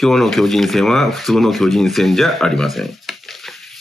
今日の巨人戦は普通の巨人戦じゃありません。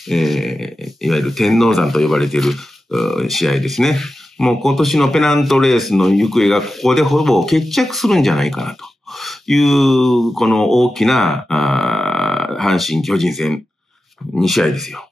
えー、いわゆる天王山と呼ばれている試合ですね。もう今年のペナントレースの行方がここでほぼ決着するんじゃないかなという、この大きな、あ阪神巨人戦2試合ですよ。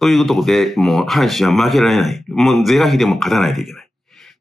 というところで、もう阪神は負けられない。もう是が非でも勝たないといけない。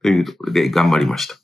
というところで頑張りました。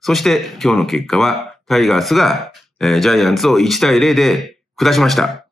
そして今日の結果は、タイガースが、えー、ジャイアンツを1対0で下しました。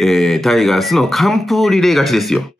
えー、タイガースの完封リレー勝ちですよ。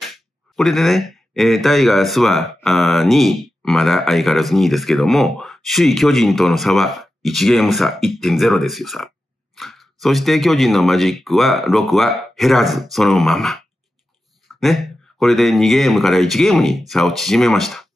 これでね、えー、タイガースは、あ2位、まだ相変わらず2位ですけども、首位巨人との差は1ゲーム差1.0ですよ、さ。そして巨人のマジックは6は減らず、そのまま。ね。これで2ゲームから1ゲームに差を縮めました。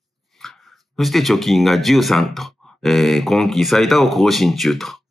そして貯金が13と、えー、今季最多を更新中と。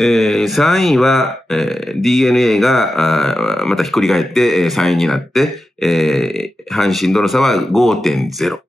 えー、3位は、えー、DNA が、またひっくり返って、えー、3位になって、えー、阪神との差は5.0。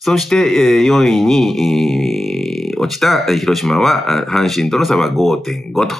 そして、えー、4位に、落ちた広島は、阪神との差は5.5と、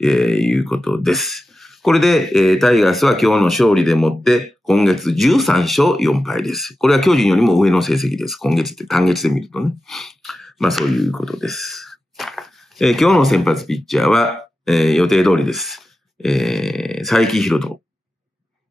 えー、いうことです。これで、えー、タイガースは今日の勝利でもって、今月13勝4敗です。これは巨人よりも上の成績です。今月って単月で見るとね。まあそういうことです。えー、今日の先発ピッチャーは、えー、予定通りです。えー、佐伯博人。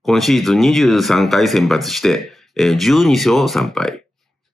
今シーズン23回先発して、えー、12勝3敗。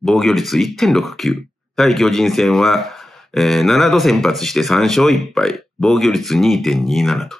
防御率1.69。対巨人戦は、えー、7度先発して3勝1敗。防御率2.27と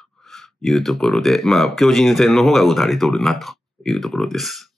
いうところで、まあ、巨人戦の方が打たれとるなというところです。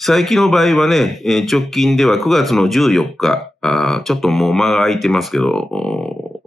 最近の場合はね、えー、直近では9月の14日、あちょっともう間が空いてますけど、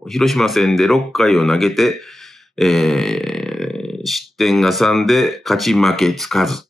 広島戦で6回を投げて、えー、失点が3で勝ち負けつかず。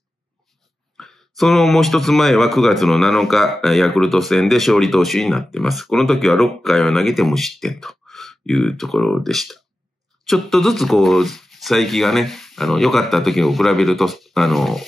そのもう一つ前は9月の7日、ヤクルト戦で勝利投手になってます。この時は6回を投げて無失点というところでした。ちょっとずつこう、佐伯がね、あの、良かった時を比べると、あの、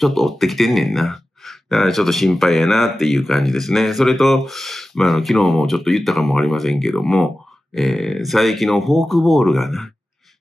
ちょっと追ってきてんねんな。だからちょっと心配やなっていう感じですね。それと、まあ、昨日もちょっと言ったかもわかりませんけども、えー、佐伯のフォークボールがな、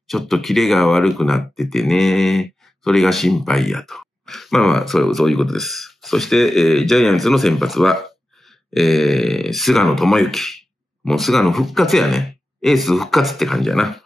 ちょっとキレが悪くなっててね、それが心配やと。まあまあ、そう、そういうことです。そして、えー、ジャイアンツの先発は、えー、菅野智之。もう菅野復活やね。エース復活って感じやな。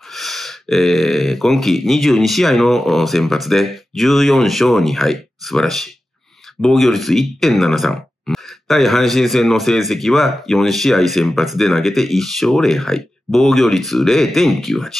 えー、今季22試合の先発で14勝2敗。素晴らしい。防御率1.73。対阪神戦の成績は4試合先発で投げて1勝0敗。防御率0.98。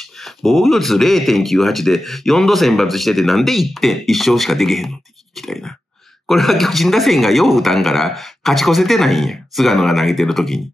防御率0.98で4度選抜しててなんで1点、1勝しかできへんのって聞きたいな。これは巨人打線がよう打たんから勝ち越せてないんや。菅野が投げてる時に。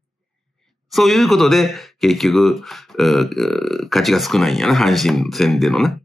そういうことで、結局、勝ちが少ないんやな、阪神戦でのな。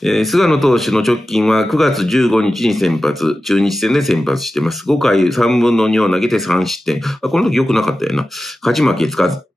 えー、菅野投手の直近は9月15日に先発、中日戦で先発してます。5回3分の2を投げて3失点。あこの時良くなかったよな。勝ち負けつかず。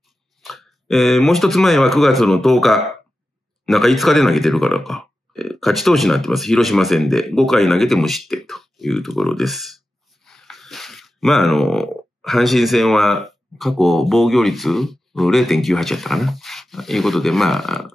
えー、もう一つ前は9月の10日、中5日で投げてるからか。えー、勝ち投手になってます。広島戦で5回投げて無失点というところです。まあ、あの、阪神戦は過去防御率0.98やったかな。ということで、まあ、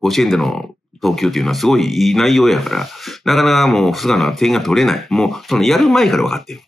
甲子園での投球っていうのはすごいいい内容やから、なかなかもう菅野は点が取れない。もう、そのやる前から分かってる。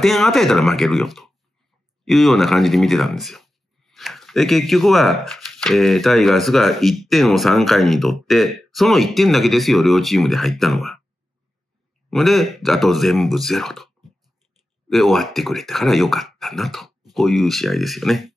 点与えたら負けるよ、というような感じで見てたんですよ。で、結局は、えー、タイガースが1点を3回に取って、その1点だけですよ、両チームで入ったのは。で、あと全部ゼロと。で、終わってくれたからよかったなと。こういう試合ですよね。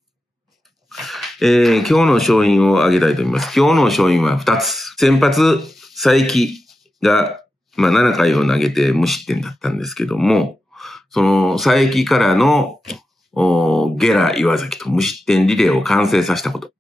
えー、今日の勝因を挙げたいと思います。今日の勝因は2つ。先発、佐伯が、まあ、7回を投げて無失点だったんですけども、その佐伯からのゲラ岩崎と無失点リレーを完成させたこと。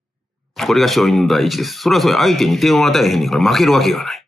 これが勝因の第一です。それはそう相手に点を与えへんねんから負けるわけがない。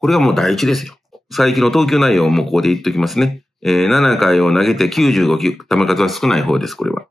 これがもう第一ですよ。佐伯の投球内容もここで言っときますね。えー、7回を投げて95球、球数は少ない方です、これは。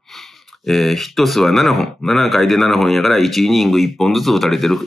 えー、ヒット数は7本。7回で7本やから1イニング1本ずつ打たれてる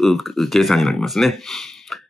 計算になりますね。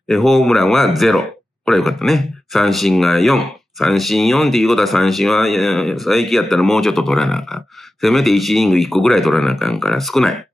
えー、ホームランは0。これはよかったね。三振が4。三振4っていうことは三振は、最近やったらもうちょっと取らなあかん。せめて1イニング1個ぐらい取らなあかんから少ない。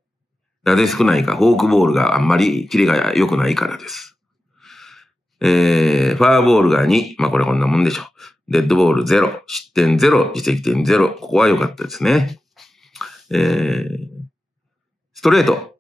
なぜ少ないか、フォークボールがあんまりキレが良くないからです。えー、ファーボールが2。まあこれこんなもんでしょう。デッドボール0、失点0、自責点0。ここは良かったですね。えー、ストレート。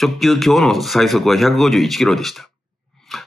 直球今日の最速は151キロでした。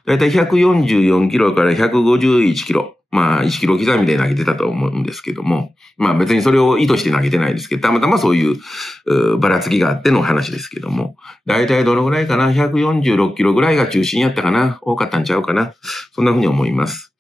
だいたい144キロから151キロ。まあ、1キロ刻みで投げてたと思うんですけども、まあ別にそれを意図して投げてないですけど、たまたまそういう、うばらつきがあっての話ですけども、だいたいどのぐらいかな ?146 キロぐらいが中心やったかな？多かったんちゃうかな？そんな風に思います。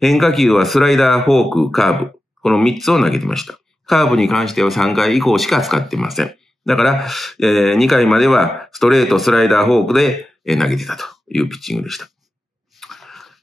変化球はスライダー、フォーク、カーブ。この3つを投げてました。カーブに関しては3回以降しか使ってません。だから、えー、2回まではストレート、スライダー、フォークでえ投げてたというピッチングでした。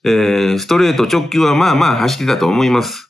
えー、ストレート直球はまあまあ走ってたと思います。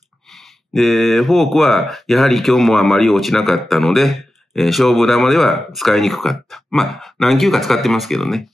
で、フォークはやはり今日もあまり落ちなかったので、えー、勝負球では使いにくかった。まあ、何球か使ってますけどね。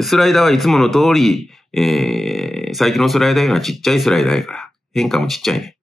スライダーはいつもの通り、えー、最近のスライダーがちっちゃいスライダーやから、変化もちっちゃいね。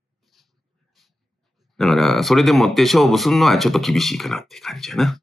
だから、それでもって勝負するのはちょっと厳しいかなって感じやな。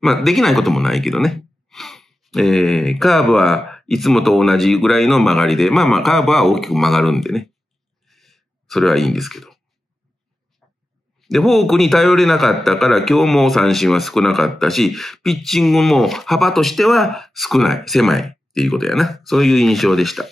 まあ、できないこともないけどね。えー、カーブはいつもと同じぐらいの曲がりで、まあまあカーブは大きく曲がるんでね。それはいいんですけど。で、フォークに頼れなかったから今日も三振は少なかったし、ピッチングも幅としては少ない、狭いっていうことやな。そういう印象でした。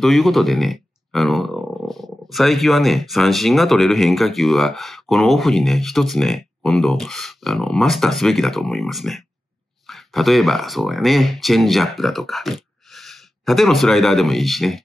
ということでね、あの、最近はね、三振が取れる変化球は、このオフにね、一つね、今度、あの、マスターすべきだと思いますね。例えば、そうやね、チェンジアップだとか、縦のスライダーでもいいしね。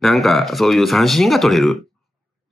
なんか、そういう三振が取れる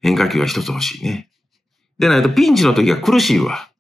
変化球が一つ欲しいね。でないとピンチの時は苦しいわ。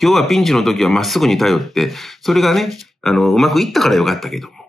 今日はピンチの時はまっすぐに頼って、それがね、あの、うまくいったからよかったけども。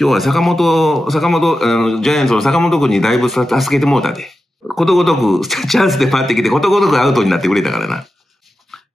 今日は坂本、坂本、あの、ジャイアンツの坂本君にだいぶ助けてもうたで。ことごとく、チャンスで回ってきて、ことごとくアウトになってくれたからな。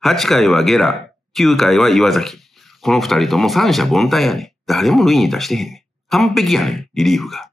8回はゲラ、9回は岩崎。この二人とも三者凡退やね誰も塁に出してへんね完璧やねリリーフが。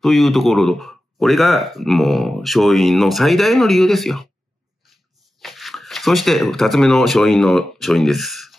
というところ、これがもう勝因の最大の理由ですよ。そして二つ目の勝因の勝因です。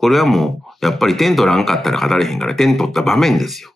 これはもう、やっぱり点取らんかったら勝たれへんから点取った場面ですよ。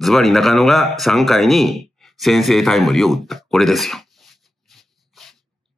ズバリ中野が3回に先制タイムリーを打った。これですよ。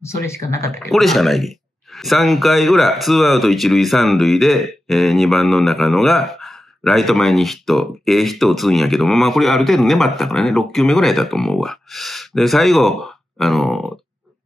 それしかなかったけど。これしかない。3回裏、ツーアウト1塁3塁で、えー、2番の中野が、ライト前にヒット、ええヒットを打つんやけども、まあこれある程度粘ったからね、6球目ぐらいだと思うわ。で、最後、あの、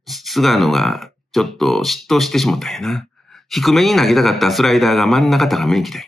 菅野がちょっと嫉妬してしまったんやな。低めに投げたかったスライダーが真ん中高めに来た。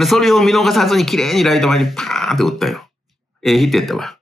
で、それを見逃さずに綺麗にライト前にパーンって打ったよ。ええヒットやったわ。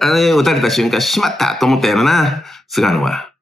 あれ、打たれた瞬間、しまったと思ったやろな、菅野は。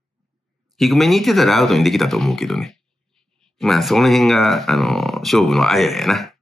低めに行ってたらアウトにできたと思うけどね。まあ、その辺が、あの、勝負のあややな。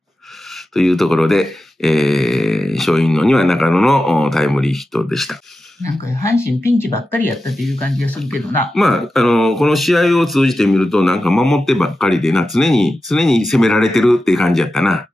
というところで、えー、勝因のには中野のタイムリーヒットでした。なんか、阪神ピンチばっかりやったっていう感じがするけどな。まあ、あの、この試合を通じてみると、なんか守ってばっかりでな、常に、常に攻められてるっていう感じやったな。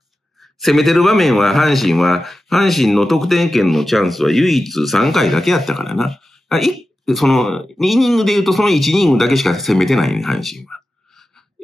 攻めてる場面は、阪神は、阪神の得点圏のチャンスは唯一3回だけやったからな。あ、い、その、2イニングで言うとその1イニングだけしか攻めてないね、阪神は。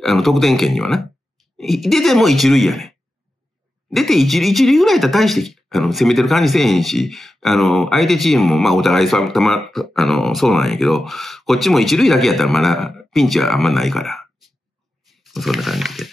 あの、得点圏にはな。出ても一塁やね。出て一塁、一塁ぐらいだったら大して、あの、攻めてる感じせえへんし、あの、相手チームも、まあ、お互いさ、たま、あの、そうなんやけど、こっちも一塁だけやったらまだ、ピンチはあんまないから。そんな感じで。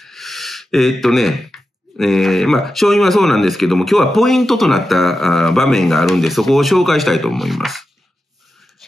えー、っとね、えー、まあ、勝因はそうなんですけども、今日はポイントとなったあ場面があるんで、そこを紹介したいと思います。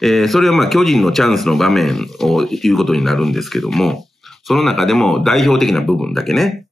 えー、それはまあ巨人のチャンスの場面を言うことになるんですけども、その中でも代表的な部分だけね。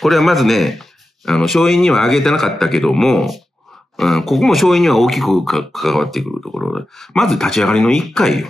これはまずね、あの、勝因には挙げてなかったけども、うん、ここも勝因には大きく関わってくるところで。まず立ち上がりの1回よ。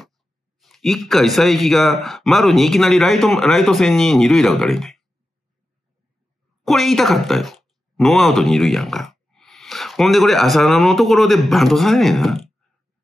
1回佐伯が丸にいきなりライト、ライト線に二塁打打たれて。これ言いたかったよ。ノーアウト二塁やんか。ほんでこれ浅野のところでバントされねえな。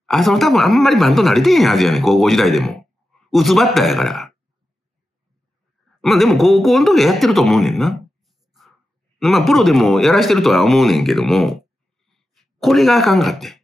あ、その多分あんまりバント慣れてへんはずやねん高校時代でも。打つバッターやから。まあでも高校の時はやってると思うねんな。まあプロでもやらしてるとは思うねんけども、これがあかんかって。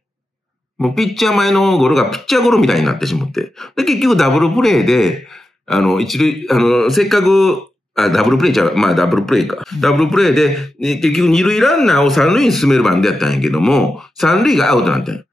もうピッチャー前のゴロがピッチャーゴロみたいになってしまって。で、結局ダブルプレイで、あの、一塁、あの、せっかく、あ、ダブルプレイちゃう。まあ、ダブルプレイか。ダブルプレイで、ね結局二塁ランナーを三塁に進める番でやったんやけども、三塁がアウトなんだよ。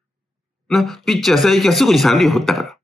な、ピッチャー佐伯はすぐに三塁を振ったから。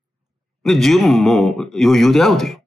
で、十分もう余裕でアウトよ。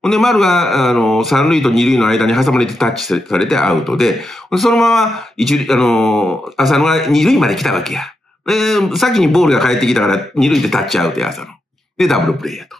ほんで、丸が、あの、三塁と二塁の間に挟まれてタッチされてアウトで、そのまま、一塁、あの、浅野が二塁まで来たわけや。で、先にボールが返ってきたから、二塁でタッチアウトや、浅野。で、ダブルプレイやと。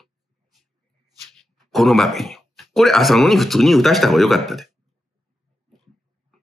この場面よ。これ、浅野に普通に打たした方がよかったで。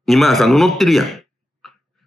今、浅野乗ってるやん。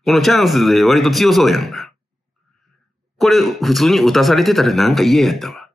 このチャンスで割と強そうやんか。これ、普通に打たされてたらなんか嫌やったわ。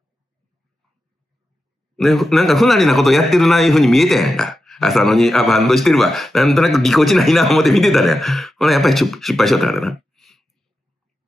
ね、なんか不慣れなことやってるな、いうふうに見えたやんか。浅野に、あ、バンドしてるわ。なんとなくぎこちないな、思って見てたらやん。ほら、やっぱり失敗しよったからな。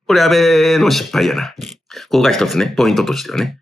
これ、安倍の失敗やな。ここが一つね、ポイントとしてはね。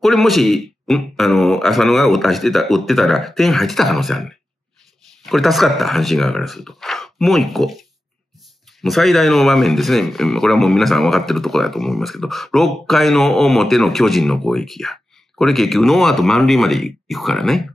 これもし、うんあの、浅野が打たしてた、打ってたら、点入ってた可能性あるね。これ助かった、阪神側からすると。もう一個。もう最大の場面ですね。これはもう皆さん分かってるところだと思いますけど、6回の表の巨人の攻撃や。これ結局ノーアウト満塁まで行くからね。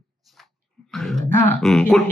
うんこれ。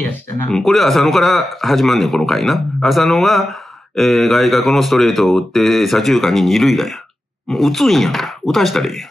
うん、これは浅野から始まんねん、この回な。うん浅野が、えー外角のストレートを打って、左中間に二塁打や。もう打つんやんか。打たしたらええやん。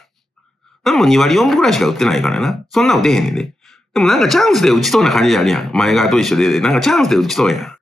でも2割4分くらいしか打ってないからな。そんな打てへんねんで。でもなんかチャンスで打ちそうな感じあるやん。前側と一緒で、なんかチャンスで打ちそうや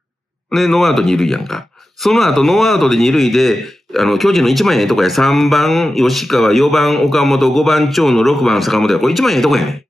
ん。で、ノーアウト二塁やんか。その後、ノーアウトで二塁で、あの、巨人の一番ええとこや。3番吉川、4番岡本、5番長野、6番坂本や。これ一番ええとこやねん。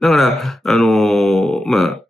だから、あのーまあ、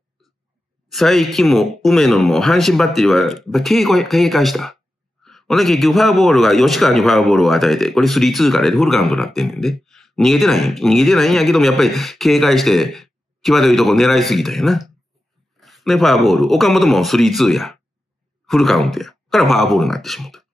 佐伯も梅野も阪神バッテリーは、やっぱ警戒、警戒した。ほんで結局ファーボールが吉川にファーボールを与えて、これ3-2からでフルカウントになってんねんで。逃げてないん逃げてないんやけども、やっぱり警戒して、際どいとこ狙いすぎたよな。で、ファーボール。岡本も3-2や。フルカウントや。からファーボールになってしまった。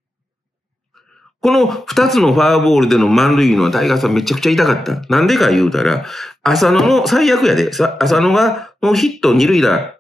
この二つのファーボールでの満塁のはタイガーさんめちゃくちゃ痛かった。なんでか言うたら、浅野の最悪やで。浅野がのヒット二塁打。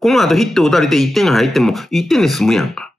この後ヒット打たれて1点が入っても1点で済むやんか。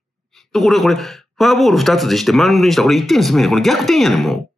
と、これ、これ、ファーボール2つでして満塁したこれ1点で済むやん。これ逆転やねん、もう。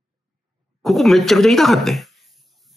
ここめちゃくちゃ痛かった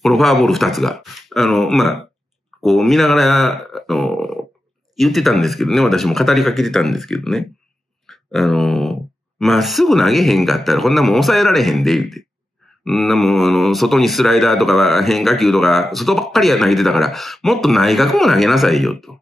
このファーボール2つが。あの、まあ、こう見ながら、あの、言ってたんですけどね、私も語りかけてたんですけどね。あの、まっすぐ投げへんかったらこんなもん抑えられへんで、言うて。んなもん、あの、外にスライダーとか変化球とか、外ばっかり投げてたから、もっと内角も投げなさいよ、と。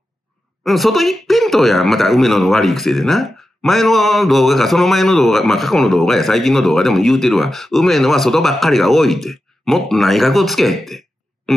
うん、外一辺倒や、また梅野の悪い癖でな。前の動画か、その前の動画、まあ過去の動画や最近の動画でも言うてるわ。梅野は外ばっかりが多いって。もっと内角をつけって。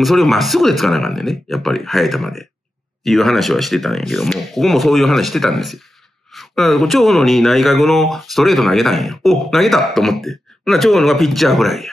それをまっすぐでつかなあかんねんね。やっぱり、速い球で。っていう話はしてたんやけども、ここもそういう話してたんですよ。だから、こう長野に内角のストレート投げたんや。お、投げたと思って。ほな、長野がピッチャーフライや。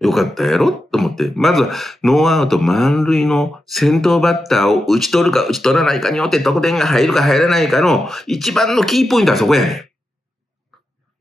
よかったやろと思って。まずは、ノーアウト満塁の先頭バッターを打ち取るか打ち取らないかによって得点が入るか入らないかの一番のキーポイントはそこやね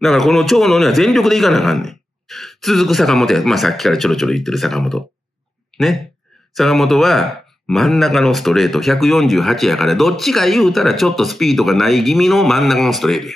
ん。だからこの長野には全力でいかなあかんねん。続く坂本や。まあさっきからちょろちょろ言ってる坂本。ね。坂本は真ん中のストレート148やから、どっちか言うたらちょっとスピードがない気味の真ん中のストレートや。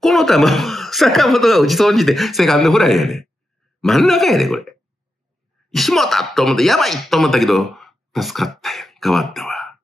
この球、坂本が打ち損じてセカンドフライやね。真ん中やで、これ。石本と思って、やばいと思ったけど、助かったよ。変わったわ。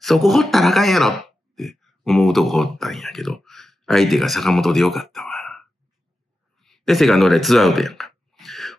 そこ掘ったらあかんやろって思うとこ掘ったんやけど、相手が坂本でよかったわ。で、セカンドでツーアウトやんか。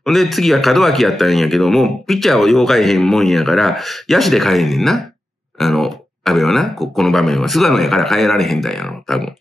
ほんで、次は門脇やったんやけども、ピッチャーをよう変えへんもんやから、野手で変えんねんな。あの、安倍はな、ここの場面は菅野やから変えられへんだんやろ、多分。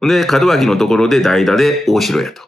ほんで、門脇のところで代打で大城やと。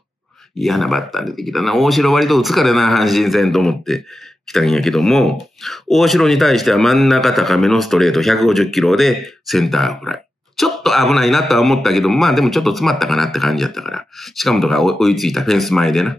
嫌なバッター出てきたな。大城割と打つからな、阪神戦と思って来たんやけども、大城に対しては真ん中高めのストレート150キロでセンターフライ。ちょっと危ないなとは思ったけど、まあでもちょっと詰まったかなって感じやったから。近本が追いついたフェンス前でな。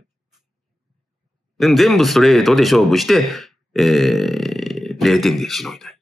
全部ストレートで勝負して、えー、0点でしのいだい。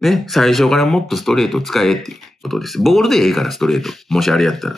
ね、最初からもっとストレート使えっていうことです。ボールでええから、ストレート。もしあれやったら。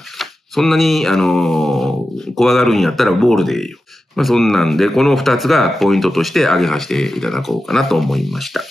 そんなに、あのー怖がるんやったらボールでええよ。まあそんなんで、この二つがポイントとして挙げさせていただこうかなと思いました。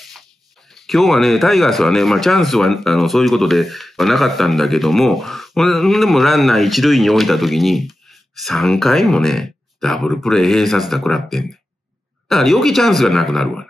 今日はね、タイガースはね、まあチャンスは、あの、そういうことではなかったんだけども、でほんでもランナー一塁に置いたときに、3回もね、ダブルプレイ閉殺だ食らってんねん。だから余計チャンスがなくなるわ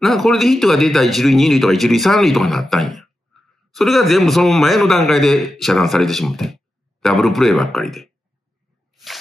な。これでヒットが出た一塁二塁とか一塁三塁とかなったんや。それが全部その前の段階で遮断されてしまって。ダブルプレイばっかりで。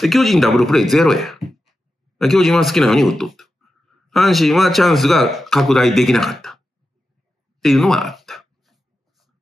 で、巨人ダブルプレイゼロや。巨人は好きなように打っとった。阪神はチャンスが拡大できなかった。っていうのはあった。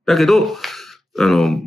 だけど、あの、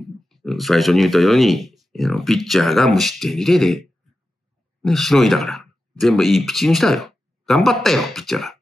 最初に言ったように、ピッチャーが無失点リレーで、ね、しのいだから、全部いいピッチングしたよ。頑張ったよ、ピッチャーが。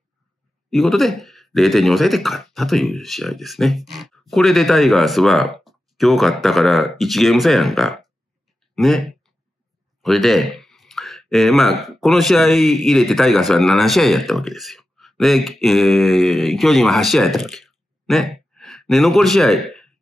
ということで、0点に抑えて勝ったという試合ですね。これでタイガースは、今日勝ったから1ゲーム差やんか。ね。それで、えー、まあ、この試合入れてタイガースは7試合やったわけですよ。で、えー、巨人は8試合やったわけ。ね。で、残り試合、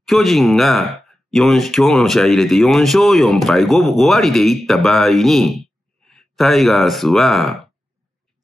巨人が4、今日の試合入れて4勝4敗 5, 5割でいった場合に、タイガースは、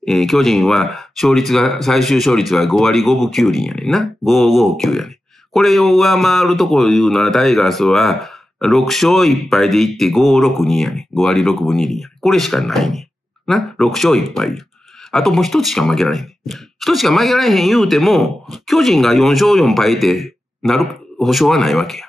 えー、巨人は勝率が、最終勝率が5割5分9厘やねんな。559やねん。これを上回るところ言うならタイガースは6勝1敗でいって562やねん。5割6分2厘やねん。これしかないねん。な ?6 勝1敗や。あともう一つしか負けられへん。一つしか負けられへん言うても、巨人が4勝4敗ってなる保証はないわけや。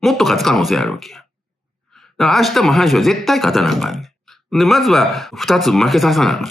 もっと勝つ可能性あるわけや。だから明日も阪神は絶対勝たなあかんねん。で、まずは二つ負けささなあかん。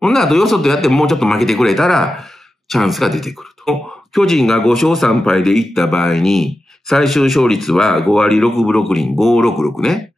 ほんならとよそとやってもうちょっと負けてくれたら、チャンスが出てくると。巨人が5勝3敗でいった場合に、最終勝率は5割6分6厘、566ね。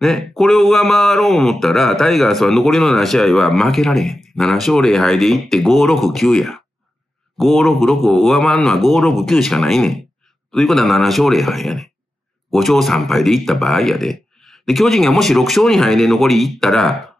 ね。これを上回ろう思ったら、タイガースは残りの7試合は負けられへん。7勝0敗でいって569や。566を上回るのは569しかないねん。ということは7勝0敗やねん。5勝3敗でいった場合やで。で、巨人がもし6勝2敗で残りいったら、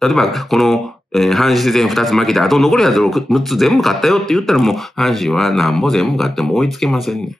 例えば、この、えー、阪神戦2つ負けて、あと残りは6つ全部勝ったよって言ったらもう、阪神は何も全部勝っても追いつけませんね。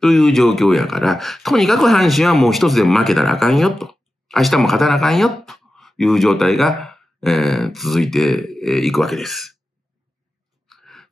という状況やから、とにかく阪神はもう一つでも負けたらあかんよと。明日も勝たなあかんよという状態が、えー、続いていくわけです。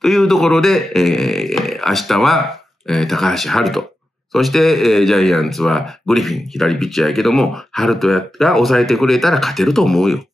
というところで、えー、明日は、えー、高橋春人。そして、えー、ジャイアンツはグリフィン、左ピッチャーやけども、ハルトが抑えてくれたら勝てると思うよ。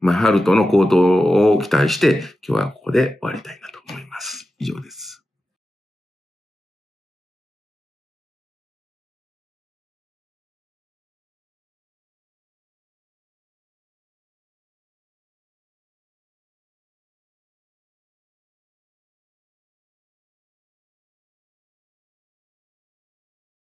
まあ、ハルトの行動を期待して、今日はここで終わりたいなと思います。以上です。